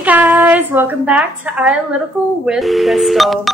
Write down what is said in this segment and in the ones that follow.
Hey guys, welcome back to Analytical with Crystal.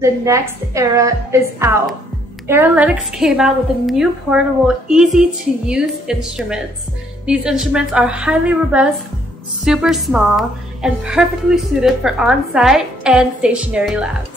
The next era is out. eralytics came out with a new portable, easy to use instruments. These instruments are highly robust, super small, and perfectly suited for on-site and stationary labs.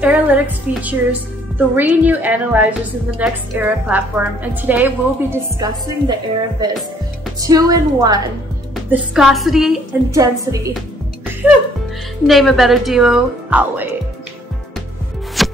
eralytics features three new analyzers in the Next Era platform, and today we'll be discussing the ERAVISC 2-in-1 viscosity and density. Name a better duo, I'll wait.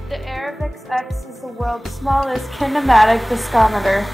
The ERAVISC X is the world's smallest kinematic viscometer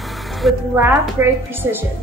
with lab-grade precision,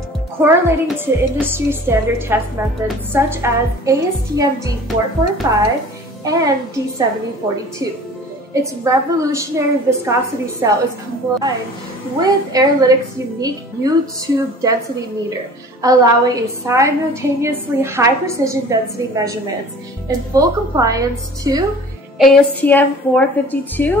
correlating to industry standard test methods such as ASTM D445 and D7042. Its revolutionary viscosity cell is combined with eralytics' unique U-tube density meter, allowing a simultaneously high precision density measurements in full compliance to ASTM 452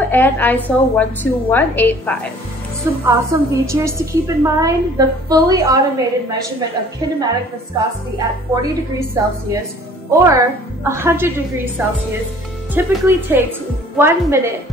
and ISO 12185. Some awesome features to keep in mind, the fully automated measurement of kinematic viscosity at 40 degrees Celsius or 100 degrees Celsius typically takes one minute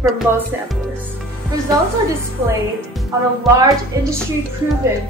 for most samples. Results are displayed on a large industry-proven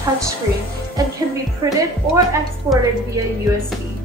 touchscreen and can be printed or exported via USB.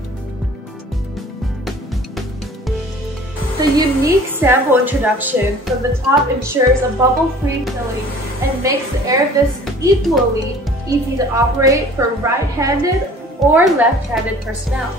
The unique sample introduction from the top ensures a bubble-free filling and makes the ERAVISC equally easy to operate for right-handed or left-handed personnel.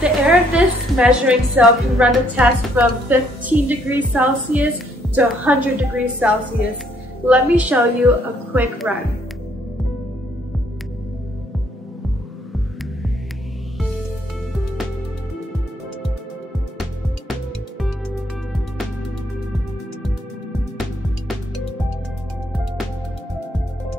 The air of this measuring cell can run a test from 15 degrees Celsius to 100 degrees Celsius. Let me show you a quick run.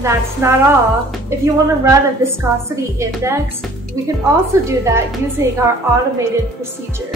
That's not all. If you want to run a viscosity index, we can also do that using our automated procedure.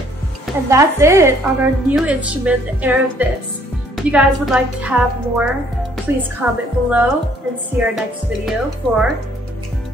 And that's it on our new instrument, the ERAVISC. If you guys would like to have more, please comment below and see our next video for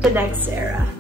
the next era.